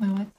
Wait, what?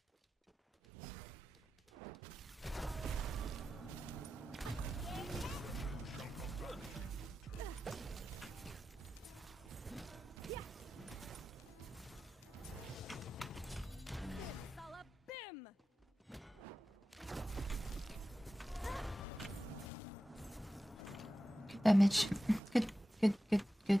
Damage. Good, good, good, good.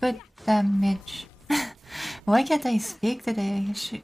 Good damage. Why can't I speak today? Shoot.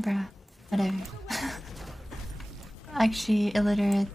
Bruh. Whatever. Actually, illiterate.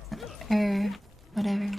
Or whatever.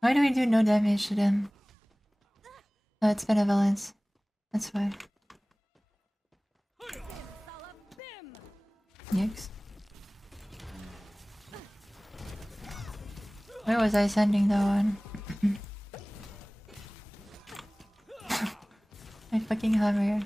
Why do we do no damage to them? No, it's benevolence. That's why. Yikes. Where was I sending that one? My fucking hammer.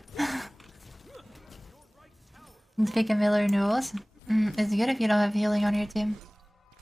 Pick a Mail of Renewal. Mm, it's good if you don't have healing on your team.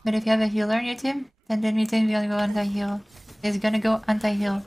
But if you have a healer on your team, then the is gonna go anti-heal. It's gonna go anti-heal.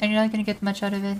And you're not gonna get much out of it.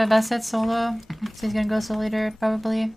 A Bastet solo, so he's gonna go soul leader probably.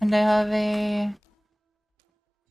And I have a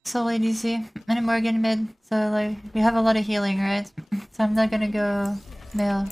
Sol ADC and a Morgan mid, so like we have a lot of healing, right? So I'm not gonna go male.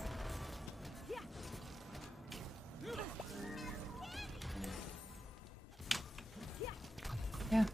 Yeah.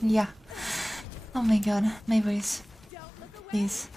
Yeah. Oh my god, my voice. Please.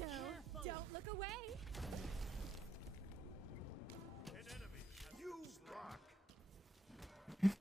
Recto changeo. Don't look away.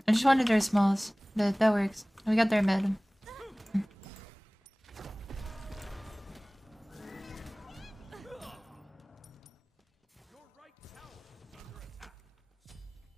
I just wanted their smalls, but that works. We got their mid.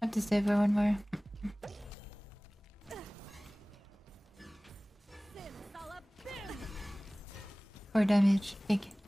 I have to stay for one more. Sin! Four damage. Big. Don't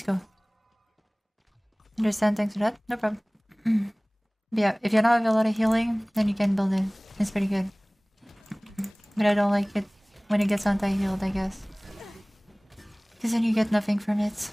Let's go. Understand, thanks for that. No problem. yeah, if you don't have a lot of healing, then you can build it. It's pretty good. But I don't like it when it gets anti-healed, I guess. Because then you get nothing from it.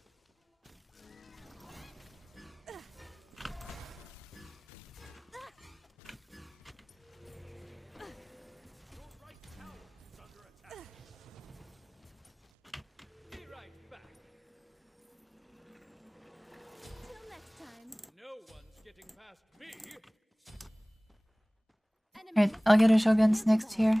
I'll get a Shogun's next here.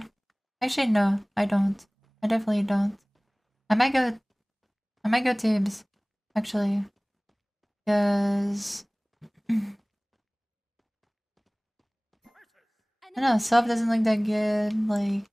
Actually, no, I don't. I definitely don't. I might go... I might go Tibbs, actually. Because... I don't know, sub doesn't look that good, like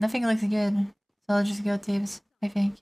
nothing looks good. So I'll just go tips, I think.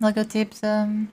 I'll go tips, um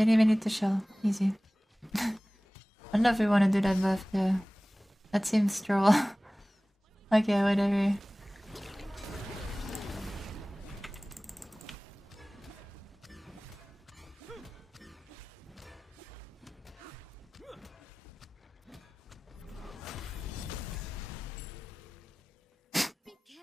Didn't even need to shell. Easy. I don't know if we want to do that buff though. That seems troll. okay, whatever.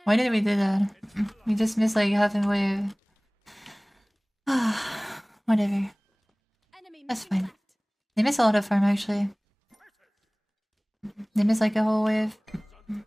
Why did we do that? We just missed like half a wave. Whatever. That's fine. They miss a lot of farm actually. Mm-hmm. They miss like a whole wave. Mm-hmm.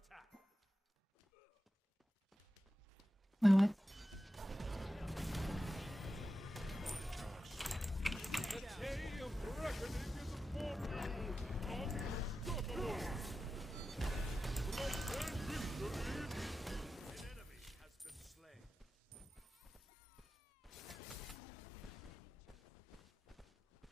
Wait, what?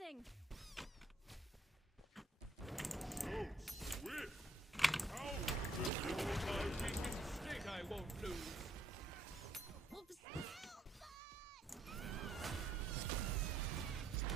Missing. Swift. How you my weak instinct I won't lose?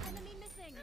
Enemy missing.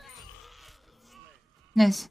Nice.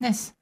Nice.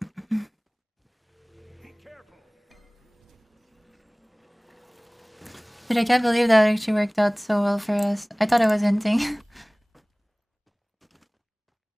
Dude, I can't believe that actually worked out so well for us. I thought I was ending.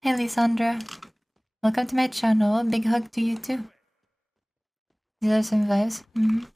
hey, Lysandra. Welcome to my channel. Big hug to you too. These are some vibes. Mhm.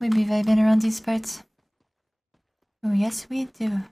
We be vibing around these parts. Oh, yes, we do.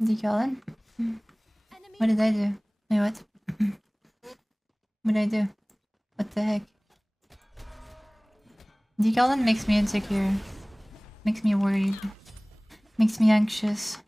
Did you Decalin? Enemy What did I do? Wait, what? What did I do? What the heck? Decalin makes me insecure. Makes me worried. Makes me anxious.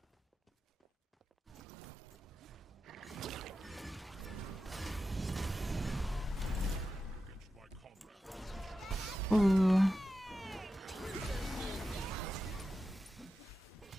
Ooh.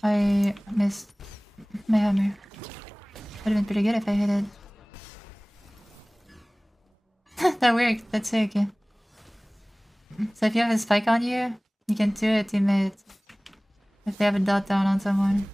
I missed my hammer. Would have been pretty good if I hit it. That worked. That's sick. So if you have a spike on you, you can do a teammate. If they have a dot down on someone.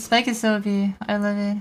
Spike is so OP. I love it.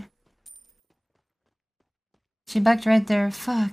She backed right there. Fuck.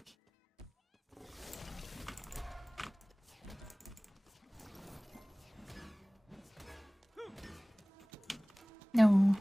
No.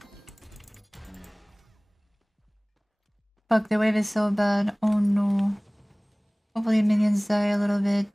Fuck, the wave is so bad. Oh no. Hopefully minions die a little bit.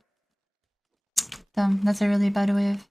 Damn, that's a really bad wave.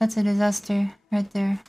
That's a disaster right there.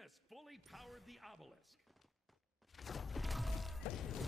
Has fully powered the obelisk.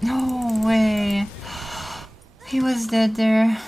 No way. He was dead there.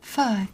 Fuck.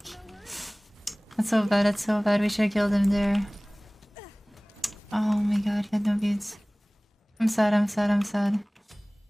That's so bad, that's so bad. We should have killed him there. Oh my god, he had no beads. I'm sad, I'm sad, I'm sad.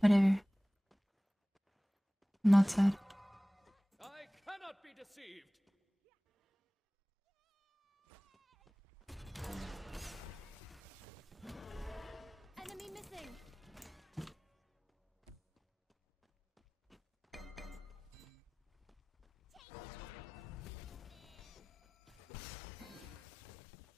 Whatever. I'm not sad.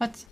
Under attack.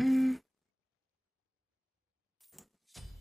Mm.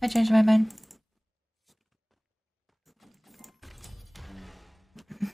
I changed my mind.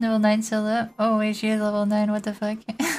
Level 9 solo. Oh wait, she is level 9, what the fuck?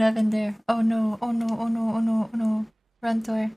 what happened there? Oh no, oh no, oh no, oh no, oh no. Run, way.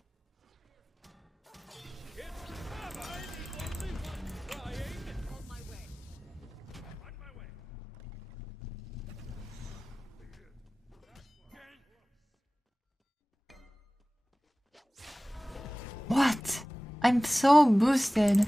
What? I'm so boosted.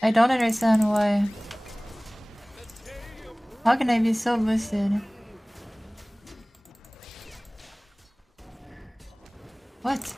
I don't understand why. How can I be so boosted? What?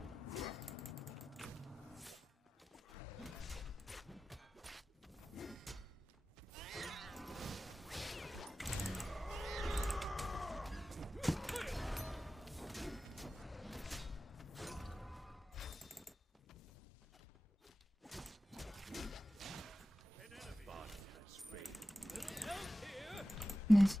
Nice.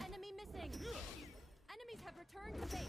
Enemy missing. Enemies have returned to base.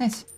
Nice.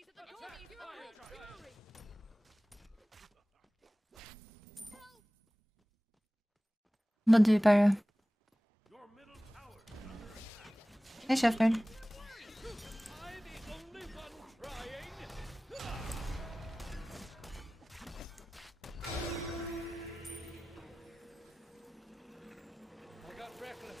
I got reckless.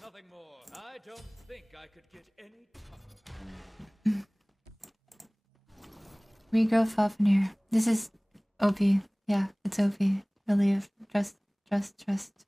Nothing more. I don't think I could get any tougher. Regrow Fafnir. This is OP. Yeah, it's OP. Believe. Trust. Trust. Trust.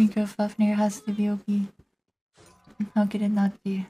Regrow Fafnir has to be OP. How could it not be?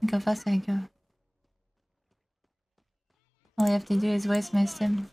Look how fast I go. All I have to do is waste my stim.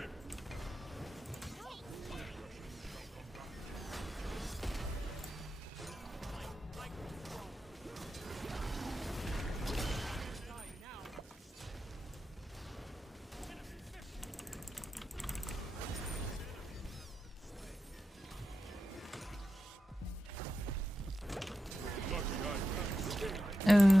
เออ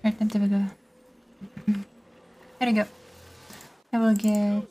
ไอ้ตั้งใจไปก็ There we go. I will get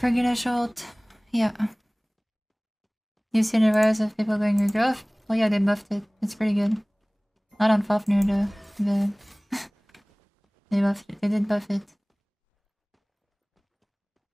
print. a shot. Yeah. You've seen the rise of people going regrowth? Well yeah, they buffed it. It's pretty good. Not on Fafnir though. But they buffed it. They did buff it.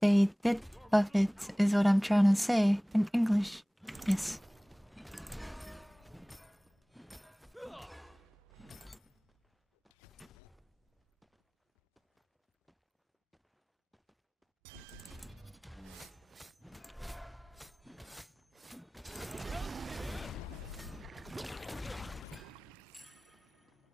They did buff it, is what I'm trying to say in English. Yes.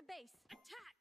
To base. Attack!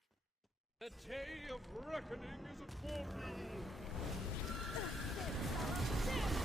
The day of reckoning is upon you. Oh,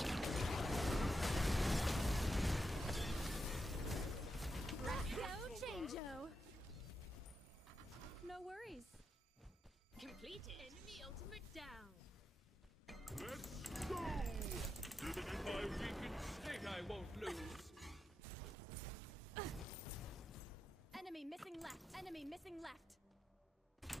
missing left.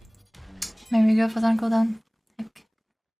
Maybe go for that cooldown. Okay.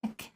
Okay.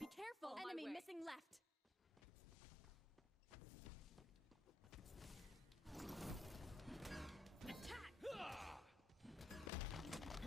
Be careful. Enemy missing left.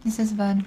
This is bad.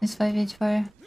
It's 5 h 4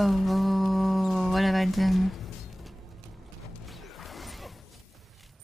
Oh, what have I done?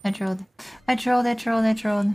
I trolled. I trolled, I trolled, I trolled.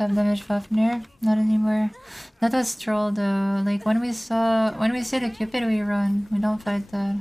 Have damage Fafnir? Not anymore. That was troll though. Like when we saw when we see the Cupid we run. We don't fight that.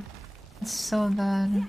It's so bad.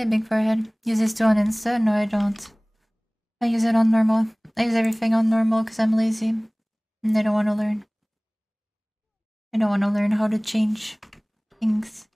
Hey big forehead. Use this two on Insta? No I don't. I use it on normal. I use everything on normal because I'm lazy. And I don't want to learn. I don't want to learn how to change things.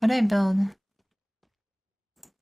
What I build?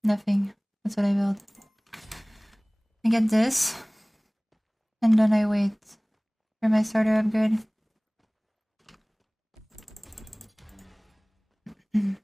Nothing. That's what I build. I get this. And then I wait for my starter upgrade. Enemies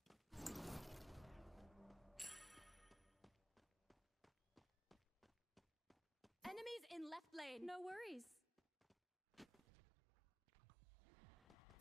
in left lane. No worries.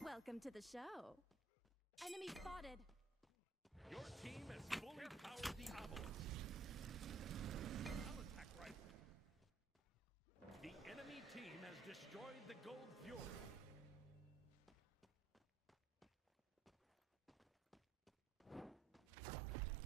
Welcome to the show. Enemy spotted. Your team has fully powered the attack rifle. The enemy team has destroyed the Gold Fury.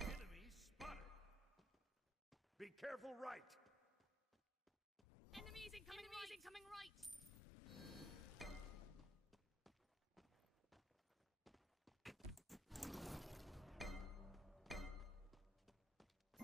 Enemy spotted. Be careful right. Enemies incoming right. incoming right.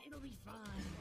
It'll be fine.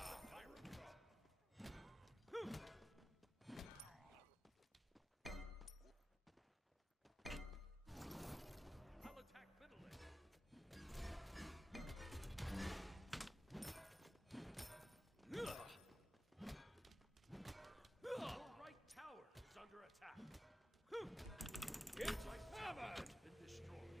It's hammered and destroyed.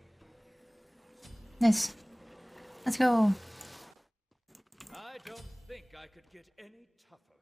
Nice. Let's go. get any tougher.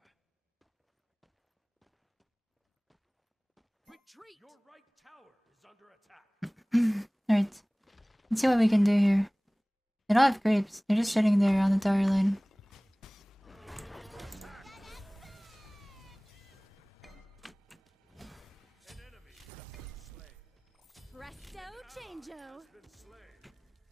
Retreat! Your right tower is under attack. Alright. Let's see what we can do here. They don't have grapes. They're just sitting there on the tower line.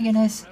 Okay, nice.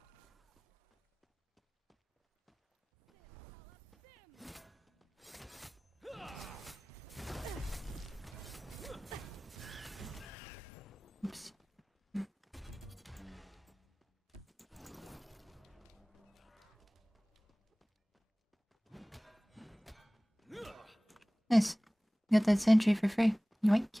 Got that sentry for free. Yoink.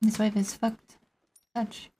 This wave is fucked. Touch.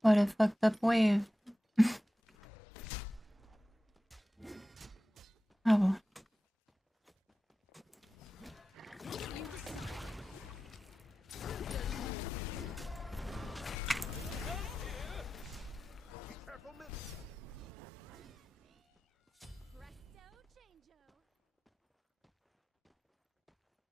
What a fucked up wave.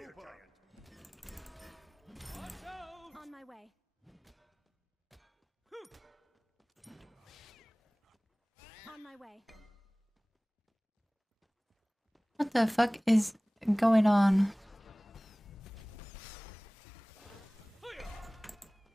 Fire giant. On my way. On my way. What the fuck is going on?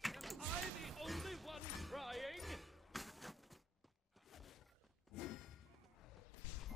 Am I the only one trying?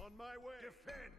On my way. Defend. Defend.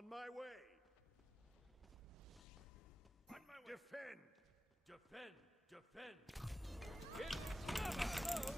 On my way. On my way. Defend. Defend. Defend. It's never low.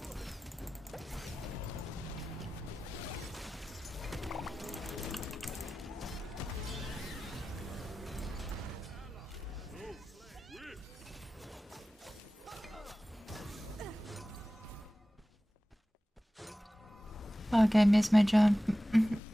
Fuck, I missed my jump.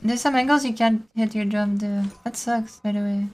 There's some angles you can't hit your jump to. That sucks, by the way.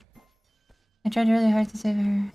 I tried really hard to save her.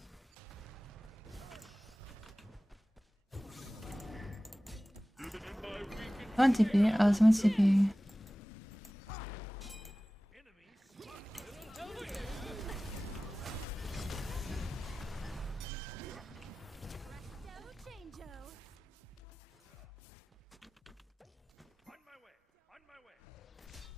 One TP. Oh, someone's TP.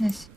Nice.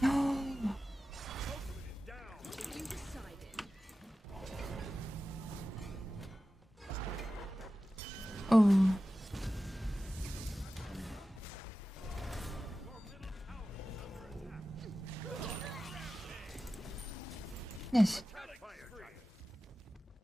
No! Oh.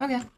Okay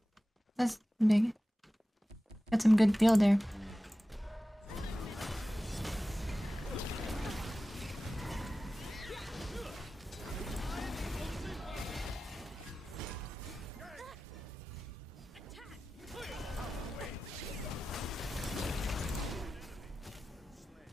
good deal there.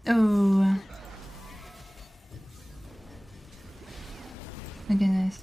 Oh. My goodness.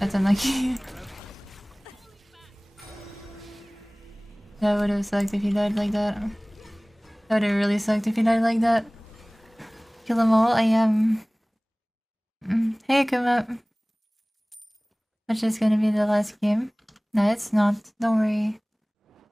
That's unlucky. that would have sucked if he died like that. That would have really sucked if he died like that. Kill them all, I am. Hey, up. Which is gonna be the last game? No, it's not. Don't worry.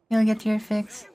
You'll get your fix.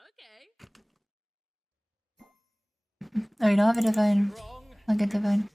Okay. Oh, you don't have a divine. I'll get divine.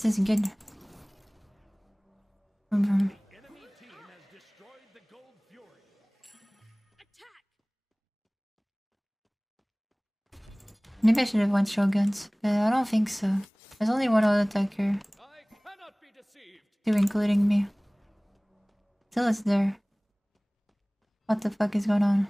This is good. Vroom, vroom. Maybe I should have went Shoguns, but I don't think so. There's only one other attacker, two including me. Still is there. What the fuck is going on?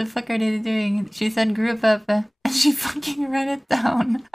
The fuck are they doing? She said group up uh, and she fucking ran it down.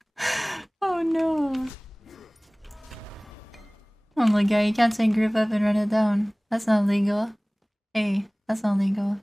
oh no. Oh my god, you can't say group up and run it down. That's not legal. Hey, that's not legal.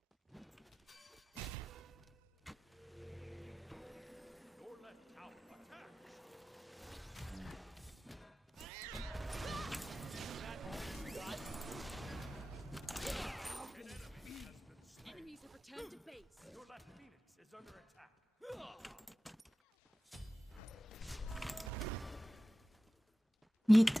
Yeet.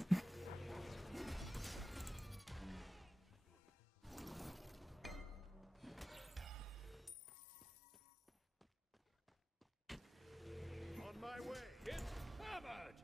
On my way. Hit hammered.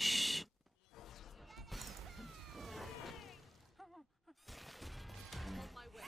Shh. On my way.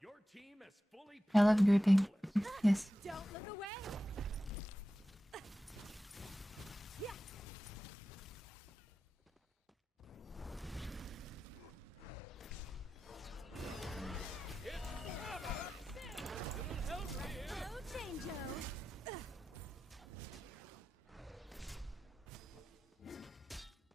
Your team is fully I love grouping. Yes.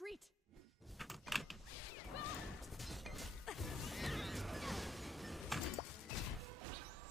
Retreat!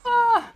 Ah!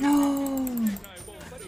No!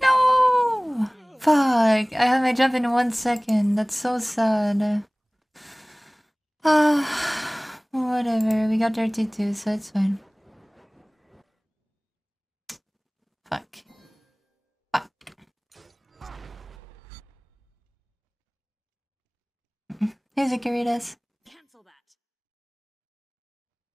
No! Fuck! I had my jump in one second. That's so sad. Ah, whatever. We got 32, so it's fine. Music arenas. Cancel that.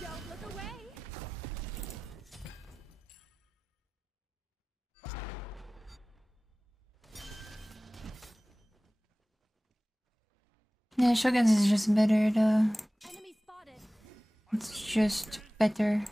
Don't look away. Yeah, Shoguns is just better though. It's just better.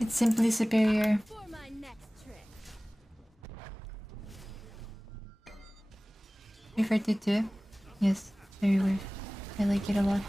It's simply superior. Prefer to two? Yes, very weird. I like it a lot.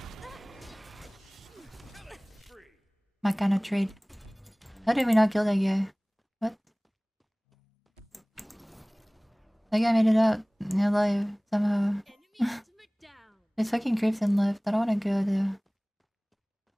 My kind of trade. How did we not kill that guy? What? That guy made it out alive somehow. There's fucking creeps in left. I don't wanna go there.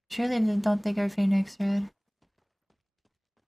Surely they don't take our phoenix, right?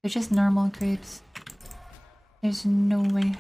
They're just normal creeps. There's no way.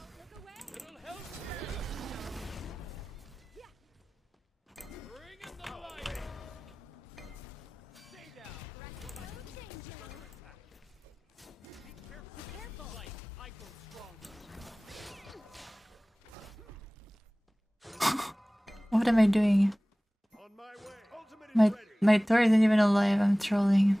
My Thor isn't even alive. I'm trolling.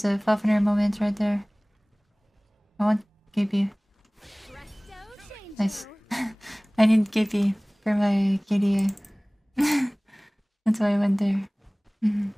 That's a Fafnir moment right there. I want KP. Nice. I need KP for my KDA. That's why I went there. Mhm.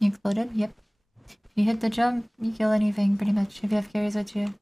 You exploded? Yep. If you hit the jump, you kill anything pretty much. If you have carries with you.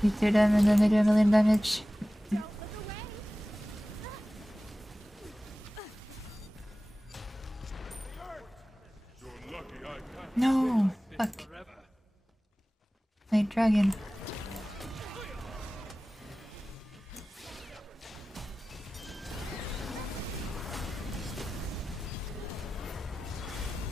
You do them and then they do a million damage. Dragon.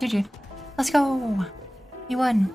GG. Let's go! We won!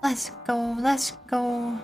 Let's go, let's go!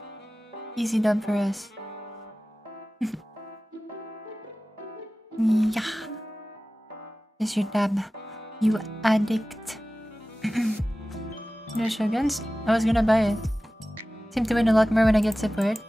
Easy dub for us. yeah. Here's your tab. You addict. no shoguns? I was gonna buy it. Seem to win a lot more when I get support.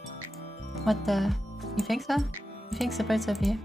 What the? You think so? You think support's up here?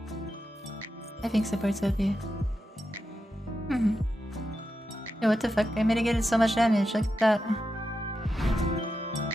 I think support's OP. Hmm. Yo, what the fuck? I mitigated so much damage. At that.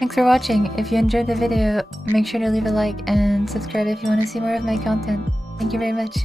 Thanks for watching. If you enjoyed the video, make sure to leave a like and subscribe if you want to see more of my content. Thank you very much.